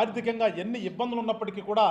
ఆర్థికంగా ఎన్ని ఇబ్బందులు ఉన్నప్పటికీ కూడా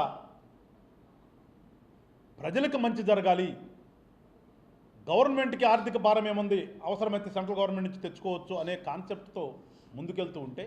ప్రజలకు మంచి జరగాలి. గవర్నమెంట్కి ఆర్థిక భారం ఏముంది? అవసరమైతే సెంట్రల్ గవర్నమెంట్ నుంచి తెచ్చుకోవచ్చు అనే కాన్సెప్ట్తో ముందుకెళ్తూ ఉంటే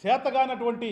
చేతగానటువంటి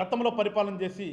గతంలో పరిపాలన చేసి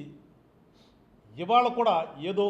ఇవాళ కూడా ఏదో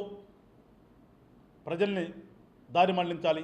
ప్రజల్ని దారి మళ్ళించాలి.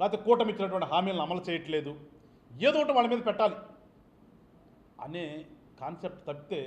లేకపోతే కూటమి ఇచ్చినటువంటి హామీలను అమలు చేయట్లేదు. ఏదో ఒకటి వాళ్ళ మీద పెట్టాలి. అనే కాన్సెప్ట్ తప్పితే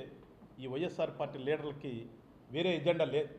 ఈ వైఎస్ఆర్ పార్టీ లీడర్లకి వేరే ఎజెండా లేదు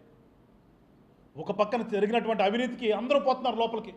ఒక పక్కన జరిగినటువంటి అవినీతికి అందరూ పోతున్నారు లోపలికి.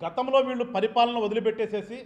గతంలో వీళ్ళు పరిపాలన వదిలిపెట్టేసేసి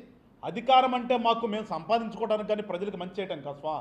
అధికారం అంటే మాకు మేము సంపాదించుకోవడానికి కానీ ప్రజలకు మంచి చేయడం కోసమా?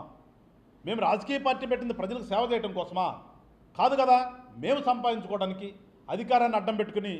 మేము రాజకీయ పార్టీ పెట్టింది ప్రజలకు సేవ చేయడం కోసమా? కాదు కదా మేము సంపాదించుకోవడానికి అధికారాన్ని అడ్డం పెట్టుకుని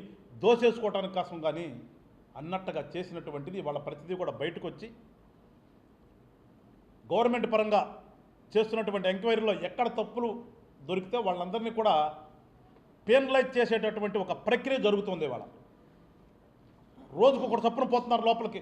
దోసేసుకోవడానికి కోసం కానీ అన్నట్టుగా చేసినటువంటిది వాళ్ళ ప్రతిదీ కూడా బయటకు వచ్చి గవర్నమెంట్ పరంగా చేస్తున్నటువంటి ఎంక్వైరీలో ఎక్కడ తప్పులు దొరికితే వాళ్ళందరినీ కూడా పెనలైజ్ చేసేటటువంటి ఒక ప్రక్రియ జరుగుతుంది వాళ్ళ రోజుకు ఒకటి తప్పున పోతున్నారు లోపలికి.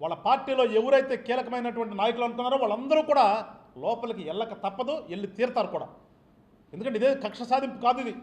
వాళ్ళ పార్టీలో ఎవరైతే కీలకమైనటువంటి నాయకులు అనుకున్నారో వాళ్ళందరూ కూడా లోపలికి వెళ్ళక తప్పదు వెళ్ళి తీరతారు కూడా. ఎందుకంటే ఇదే కక్ష సాధింపు కాదు ఇది.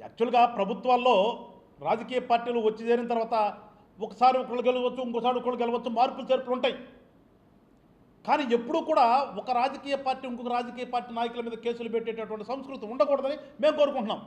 యాక్చువల్గా ప్రభుత్వాల్లో రాజకీయ పార్టీలు వచ్చి చేరిన తర్వాత ఒకసారి ఒకళ్ళు గెలవచ్చు ఇంకోసారి ఒకళ్ళు గెలవచ్చు మార్పులు చేర్పులు ఉంటాయి. కానీ ఎప్పుడూ కూడా ఒక రాజకీయ పార్టీ ఇంకొక రాజకీయ పార్టీ నాయకుల మీద కేసులు పెట్టేటటువంటి సంస్కృతి ఉండకూడదని మేము కోరుకుంటున్నాం.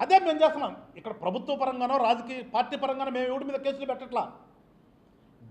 అదే మేము చేస్తున్నాం. ఇక్కడ ప్రభుత్వ పరంగానో రాజకీయ పార్టీ పరంగానో మేము ఎవరి మీద కేసులు పెట్టట్లా?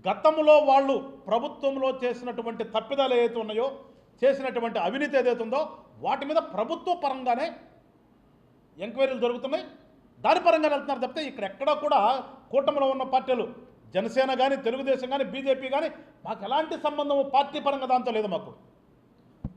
గతంలో వాళ్ళు ప్రభుత్వంలో చేసినటువంటి తప్పిదాలు ఏదైతే ఉన్నాయో చేసినటువంటి అవినీతి ఏదైతే ఉందో వాటి మీద ప్రభుత్వ పరంగానే ఎంక్వైరీలు జరుగుతున్నాయి. దాని పరంగా వెళ్తున్నారు తప్పితే ఇక్కడ ఎక్కడా కూడా కూటమిలో ఉన్న పార్టీలు జనసేన కానీ తెలుగుదేశం కానీ బీజేపీ కానీ మాకు ఎలాంటి సంబంధము పార్టీ పరంగా దాంతో లేదు మాకు.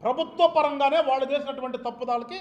ప్రభుత్వ పరంగానే వాళ్ళు చేసినటువంటి తప్పుదాలకి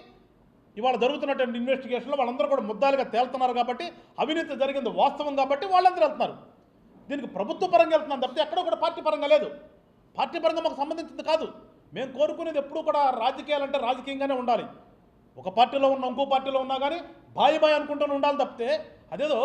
ఇవాళ జరుగుతున్నటువంటి ఇన్వెస్టిగేషన్లో వాళ్ళందరూ కూడా ముద్దాలుగా తేలుతున్నారు కాబట్టి అవినీతి జరిగింది వాస్తవం కాబట్టి వాళ్ళందరూ వెళ్తున్నారు. దీనికి ప్రభుత్వ పరంగా వెళ్తున్నాం తప్పితే ఎక్కడ కూడా పార్టీ పరంగా లేదు. పార్టీ పరంగా మాకు సంబంధించింది కాదు. మేము కోరుకునేది ఎప్పుడూ కూడా రాజకీయాలంటే రాజకీయంగానే ఉండాలి. ఒక పార్టీలో ఉన్న ఇంకో పార్టీలో ఉన్నా కానీ బాయ్ బాయ్ అనుకుంటూనే ఉండాలి తప్పితే అదేదో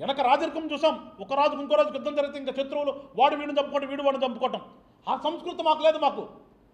వెనక రాజరికం చూసాం. ఒక రాజుకు ఇంకో రాజుకు యుద్ధం జరిగితే ఇంకా శత్రువులు వాడు వీడిని చంపుకోవటం వీడు వాడిని చంపుకోవటం. ఆ సంస్కృతి మాకు లేదు మాకు.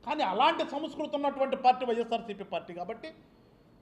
కానీ అలాంటి సంస్కృతి ఉన్నటువంటి పార్టీ వైఎస్ఆర్సీపీ పార్టీ కాబట్టి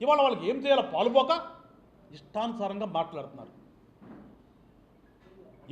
ఇవాళ వాళ్ళకి ఏం చేయాలో పాలుపోక ఇష్టానుసారంగా మాట్లాడుతున్నారు.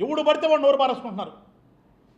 ఎవడు పడితే వాడు నోరు పారేసుకుంటున్నారు.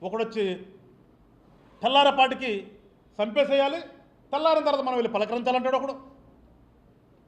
ఒకడొచ్చి తెల్లారపాటికి చంపేసేయాలి తెల్లారిన తర్వాత మనం వెళ్ళి పలకరించాలంటాడు ఒకడు.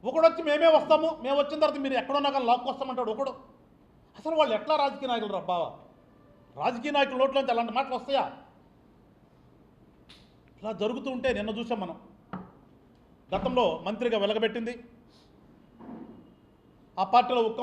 ఒకడు వచ్చి మేమే వస్తాము మేము వచ్చిన తర్వాత మీరు ఎక్కడున్నా కానీ లాక్కొస్తామంటాడు ఒకడు. అసలు వాళ్ళు ఎట్లా రాజకీయ నాయకులు రా బావ? రాజకీయ నాయకుల నోట్లోంచి అలాంటి మాటలు వస్తాయా? ఇలా జరుగుతూ ఉంటే నిన్న చూసాం మనం. గతంలో మంత్రిగా వెలగబెట్టింది. ఆ పార్టీలో ఒక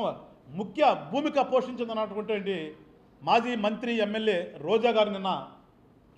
ముఖ్య భూమిక పోషించిందన్నటువంటి మాజీ మంత్రి ఎమ్మెల్యే రోజా గారు నిన్న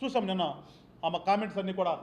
చూసాం నిన్న. ఆమె కామెంట్స్ అన్నీ కూడా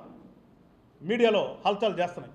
మీడియాలో హల్చల్ చేస్తున్నాయి.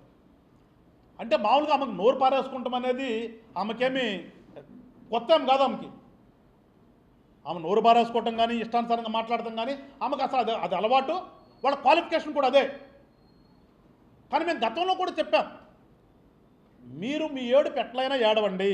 అంటే మామూలుగా ఆమెకు నోరు పారేసుకుంటాం అనేది ఆమెకేమి కొత్త ఏం కాదు ఆమెకి. ఆమె నోరు పారేసుకోవటం కానీ ఇష్టానుసారంగా మాట్లాడటం కానీ ఆమెకు అసలు అది అది అలవాటు. వాళ్ళ క్వాలిఫికేషన్ కూడా అదే. కానీ మేము గతంలో కూడా చెప్పాం. మీరు మీ ఏడుపు ఎట్లయినా ఏడవండి.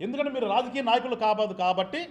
ఎందుకంటే మీరు రాజకీయ నాయకులు కాదు కాబట్టి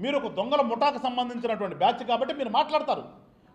మీరు ఒక దొంగల ముఠాకు సంబంధించినటువంటి బ్యాచ్ కాబట్టి మీరు మాట్లాడతారు.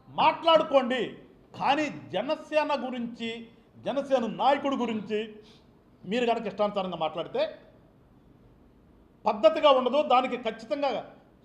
మాట్లాడుకోండి. కానీ జనసేన గురించి జనసేన నాయకుడి గురించి మీరు కనుక ఇష్టానుసారంగా మాట్లాడితే పద్ధతిగా ఉండదు దానికి ఖచ్చితంగా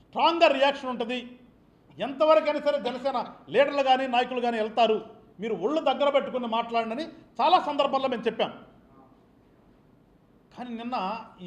స్ట్రాంగ్గా రియాక్షన్ ఉంటుంది. ఎంతవరకైనా సరే జనసేన లీడర్లు కానీ నాయకులు కానీ వెళ్తారు. మీరు ఒళ్ళు దగ్గర పెట్టుకుని మాట్లాడనని చాలా సందర్భాల్లో మేము చెప్పాం. కానీ నిన్న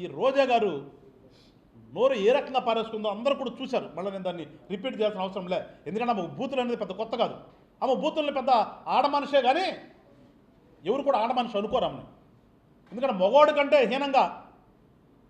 ఈ రోజా గారు నోరు ఏ రకంగా పారేసుకుందో అందరూ కూడా చూశారు. మళ్ళీ నేను దాన్ని రిపీట్ చేయాల్సిన అవసరం లే. ఎందుకంటే ఆమె బూతులు అనేది పెద్ద కొత్త కాదు. ఆమె బూతుల్ని పెద్ద ఆడ మనిషే కానీ ఎవరు కూడా ఆడ మనిషి ఎందుకంటే మగోడు కంటే హీనంగా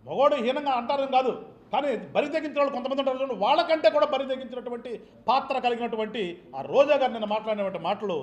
మగవాడు హీనంగా అంటారని కాదు కానీ బరి తెగించిన వాళ్ళు కొంతమంది ఉంటారు వాళ్ళకంటే కూడా బరి తెగించినటువంటి పాత్ర కలిగినటువంటి ఆ రోజా గారు నిన్న మాట్లాడినటువంటి మాటలు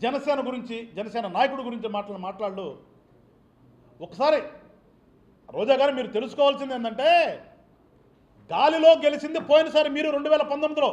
జనసేన గురించి జనసేన నాయకుడి గురించి మాట్లాడిన మాట్లాడు ఒకసారి రోజా గారు మీరు తెలుసుకోవాల్సింది ఏంటంటే గాలిలో గెలిచింది పోయినసారి మీరు రెండు వేల పంతొమ్మిదిలో.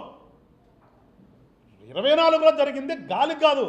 ఇరవై నాలుగులో జరిగింది గాలికి కాదు.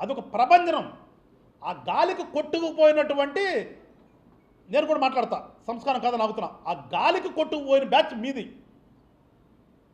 అదొక ప్రభంజనం. ఆ గాలికి కొట్టుకుపోయినటువంటి నేను కూడా మాట్లాడతా సంస్కారం కాదని ఆగుతున్నా. ఆ గాలికి కొట్టుకుపోయిన బ్యాచ్ మీది.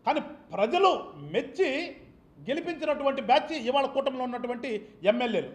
కానీ ప్రజలు మెచ్చి గెలిపించినటువంటి బ్యాచ్ ఇవాళ కూటమిలో ఉన్నటువంటి ఎమ్మెల్యేలు.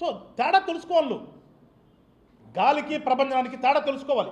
సో తేడా తెలుసుకోవాలి. గాలికి ప్రపంచానికి తేడా తెలుసుకోవాలి.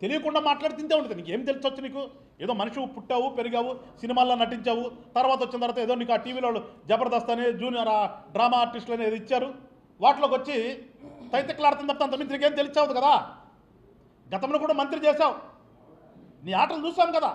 తెలియకుండా మాట్లాడి తింటే ఉంటుంది. నీకు ఏం తెలిసొచ్చు నీకు? ఏదో మనిషి పుట్టావు పెరిగావు సినిమాల్లో నటించావు తర్వాత వచ్చిన తర్వాత ఏదో నీకు ఆ టీవీలో జబర్దస్త్ అని జూనియర్ డ్రామా ఆర్టిస్టులు అనేది ఇచ్చారు. వాటిలోకి వచ్చి తైతెక్కలాడుతుంది తప్ప అంత నీకేం తెలిసావు కదా. గతంలో కూడా మంత్రి చేశావు. నీ ఆటలు చూసాం కదా.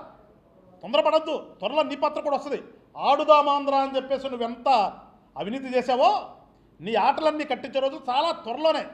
తొందరపడద్దు. త్వరలో నీ పత్ర కూడా వస్తుంది. ఆడుదామాంధ్ర అని చెప్పేసి నువ్వు ఎంత అవినీతి చేసావో నీ ఆటలన్నీ కట్టించే రోజు చాలా త్వరలోనే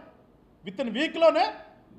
విత్ ఇన్ వీక్లోనే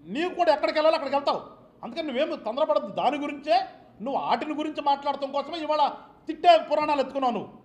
నీవు కూడా ఎక్కడికి వెళ్ళాలో అక్కడికి వెళ్తావు. అందుకని నువ్వేమి తొందరపడద్దు. దాని గురించే నువ్వు ఆటిని గురించి మాట్లాడటం కోసమే ఇవాళ తిట్టే పురాణాలు ఎత్తుకున్నావు నువ్వు.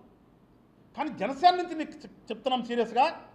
కానీ జనసేన నుంచి నీకు చెప్- చెప్తున్నాం సీరియస్గా.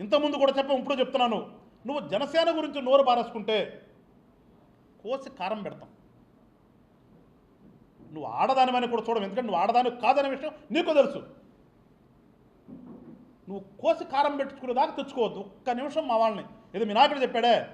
ఇంతకుముందు కూడా చెప్పాం ఇప్పుడు చెప్తున్నాను. నువ్వు జనసేన గురించి నోరు పారేసుకుంటే కోసి కారం పెడతాం. నువ్వు ఆడదానివని కూడా చూడడం ఎందుకంటే నువ్వు ఆడదాని కాదనే విషయం నీకు తెలుసు. నువ్వు కోసి కారం పెట్టుకునే దాకా తెచ్చుకోవద్దు ఒక్క నిమిషం మా వాళ్ళని. ఏదో మీ నాయకుడు చెప్పాడే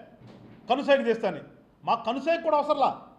కనుసైకి చేస్తాను మా కనుసైకి కూడా అవసరంలా.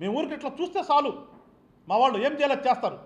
మేము ఊరికి ఇట్లా చూస్తే చాలు. మా వాళ్ళు ఏం చేయాలో చేస్తారు.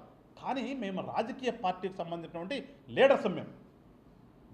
కానీ మేము రాజకీయ పార్టీకి సంబంధించినటువంటి లీడర్స్ మేము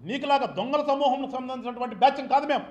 నీకులాగా దొంగల సమూహంకు సంబంధించినటువంటి బ్యాచం కాదు మేము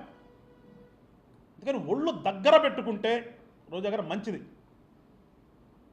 అందుకని ఒళ్ళు దగ్గర పెట్టుకుంటే రోజు దగ్గర మంచిది.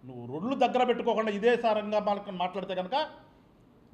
నువ్వు రొళ్ళు దగ్గర పెట్టుకోకుండా ఇదే సారంగా మాట్లా- మాట్లాడితే కనుక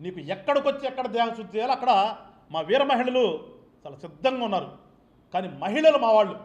నీకు ఎక్కడికొచ్చి ఎక్కడ దేహశుద్ధి చేయాలో అక్కడ మా వీర మహిళలు చాలా సిద్ధంగా ఉన్నారు. కానీ మహిళలు మా వాళ్ళు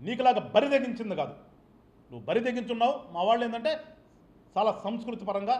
నీకులాగా బరి తెగించింది కాదు. నువ్వు బరి తెగించున్నావు. మా వాళ్ళు ఏంటంటే చాలా సంస్కృతి పరంగా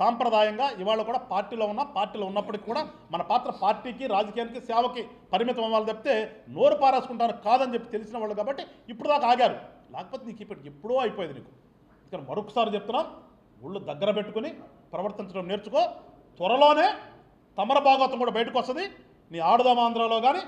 సాంప్రదాయంగా ఇవాళ కూడా పార్టీలో ఉన్న పార్టీలో ఉన్నప్పటికీ కూడా మన పాత్ర పార్టీకి రాజకీయానికి సేవకి పరిమితం అవ్వాలి తప్పితే నోరు పారేసుకుంటాను కాదని చెప్పి తెలిసిన వాళ్ళు కాబట్టి ఇప్పుడు దాకా ఆగారు. లేకపోతే నీకు ఇప్పటికి ఎప్పుడో అయిపోయింది నీకు. ఇక్కడ మరొకసారి చెప్తున్నా ఒళ్ళు దగ్గర పెట్టుకుని ప్రవర్తించడం నేర్చుకో. త్వరలోనే తమర భాగవతం కూడా బయటకు వస్తుంది. నీ ఆడుదామ కానీ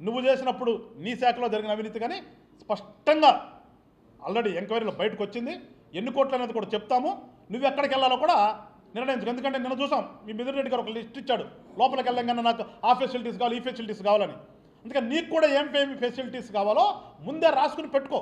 నువ్వు చేసినప్పుడు నీ శాఖలో జరిగిన అవినీతి కానీ స్పష్టంగా ఆల్రెడీ ఎంక్వైరీలో బయటకు వచ్చింది. ఎన్ని కోట్లు అనేది కూడా చెప్తాము. నువ్వు ఎక్కడికి వెళ్ళాలో కూడా నిర్ణయించు ఎందుకంటే నిన్న చూసాం మీ మిథున్ రెడ్డి గారు ఒక లిస్ట్ ఇచ్చాడు. లోపలికి వెళ్ళంగానే నాకు ఆ ఫెసిలిటీస్ కావాలి ఈ ఫెసిలిటీస్ కావాలని. అందుకని నీకు కూడా ఏం ఏమి ఫెసిలిటీస్ కావాలో ముందే రాసుకుని పెట్టుకో.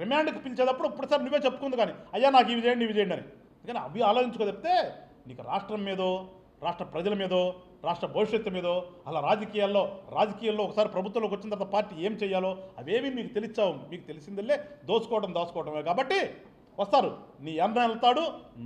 రిమాండ్కి పిలిచేటప్పుడు ఇప్పుడు సార్ నువ్వే చెప్పుకుంది కానీ అయ్యా నాకు ఇవి చేయండి ఇవి చేయండి అని. అందుకని అవి ఆలోచించుకో చెప్తే నీకు రాష్ట్రం మీదో రాష్ట్ర ప్రజల మీదో రాష్ట్ర భవిష్యత్తు మీదో అలా రాజకీయాల్లో రాజకీయాల్లో ఒకసారి ప్రభుత్వంలోకి వచ్చిన తర్వాత పార్టీ ఏం చేయాలో అవేవి మీకు తెలిసావు మీకు తెలిసిందల్లే దోచుకోవడం దాచుకోవడమే. కాబట్టి వస్తారు. నీ అన్న వెళ్తాడు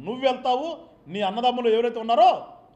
నువ్వు వెళ్తావు నీ అన్నదమ్ములు ఎవరైతే ఉన్నారో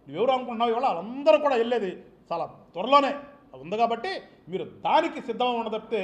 నువ్వెవరు అనుకుంటున్నావు ఇవాళ వాళ్ళందరూ కూడా వెళ్ళేది చాలా త్వరలోనే. ఉంది కాబట్టి మీరు దానికి సిద్ధంగా ఉండదప్పితే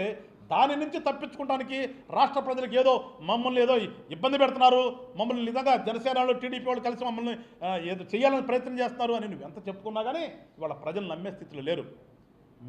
దాని నుంచి తప్పించుకోవడానికి రాష్ట్ర ప్రజలకు ఏదో మమ్మల్ని ఏదో ఇబ్బంది పెడుతున్నారు. మమ్మల్ని నిజంగా జనసేనలో టీడీపీ వాళ్ళు కలిసి మమ్మల్ని ఏదో చేయాలని ప్రయత్నం చేస్తున్నారు అని నువ్వు ఎంత చెప్పుకున్నా కానీ ఇవాళ ప్రజలు నమ్మే స్థితిలో లేరు.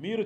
మీరు